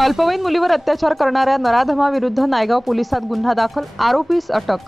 अल्पवयीन मुलीवर अत्याचार करणाऱ्या नराधमाविरुद्ध नायगाव पोलिसात गुन्हा दाखल आरोपीस अटक.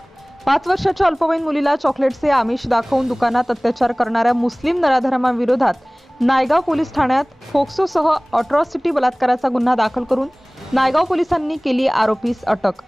पाच वर्षाच्या अल्पवयीन मुलीला चॉकलेटचे आमिष दाखवून दुकानात अत्याचार करणाऱ्या मुस्लिम नराधमाविरोधात नायगाव पोलीस ठाण्यात फोक्सोसह अट्रॉसिटी बलात्काराचा गुन्हा दाखल करून नायगाव पोलिसांनी केली आरोपीस अटक.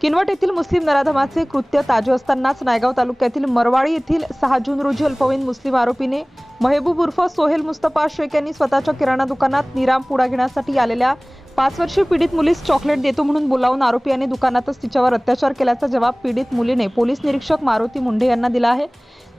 किनवट येथील मुस्लिम नराधमाचे कृत्य ताजे असतानाच नायगाव तालुक्यातील मरवाडी येथील सहा जून रोजी अल्पवयीन मुस्लिम आरोपीने महेबूब उर्फ सोहेल मुस्तफा शेख यांनी स्वतःच्या किराणा दुकानात निराम पुडा घेण्यासाठी आलेल्या पाच वर्षीय पीडित मुलीस चॉकलेट देतो म्हणून बोलावून आरोपी यांनी दुकानातच तिच्यावर अत्याचार केल्याचा जबाब पीडित मुलीने पोलीस निरीक्षक मारुती मुंढे यांना दिला आहे.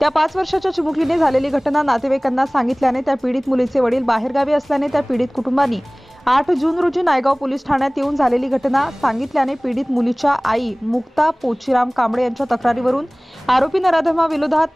त्या पाच वर्षाच्या चिमुकलीने झालेली घटना नातेवाईकांना सांगितल्याने त्या पीडित मुलीचे वडील बाहेरगावी असल्याने त्या पीडित कुटुंबांनी आठ जून रोजी नायगाव पोलीस ठाण्यात येऊन झालेली घटना सांगितल्याने पीडित मुलीच्या आई मुक्ता पोचीराम कांबळे यांच्या तक्रारीवरून आरोपी नराधमा विरोधात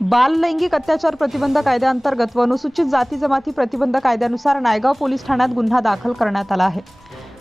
बाल लैंगिक अत्याचार प्रतिबंध कायद्याअंतर्गत व अनुसूचित जाती जमाती प्रतिबंध कायद्यानुसार नायगाव पोलीस ठाण्यात गुन्हा दाखल करण्यात आला आहे.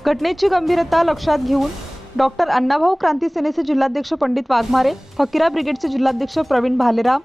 घटनेची गंभीरता लक्षात घेऊन डॉक्टर अण्णाभाऊ क्रांती सेनेचे जिल्हाध्यक्ष पंडित वाघमारे फकीरा ब्रिगेडचे जिल्हाध्यक्ष प्रवीण भालेराम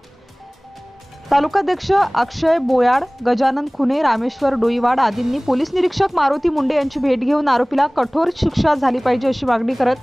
तालुकाध्यक्ष अक्षय बोयाड गजानन खुने रामेश्वर डोईवाड आदींनी पोलीस निरीक्षक मारुती मुंडे यांची भेट घेऊन आरोपीला कठोर शिक्षा झाली पाहिजे अशी मागणी करत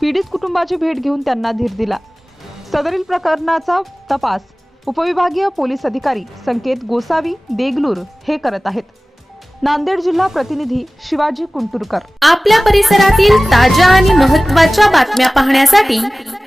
पीडित कुटुंबाची भेट घेऊन त्यांना धीर दिला. सदरील प्रकरणाचा तपास उपविभागीय पोलीस अधिकारी संकेत गोसावी देगलूर हे करत आहेत. नांदेड जिल्हा प्रतिनिधी शिवाजी कुंटुरकर. आपल्या परिसरातील ताज्या आणि महत्त्वाच्या बातम्या पाहण्यासाठी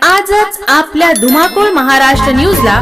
आजच आपल्या धुमाकूळ महाराष्ट्र न्यूजला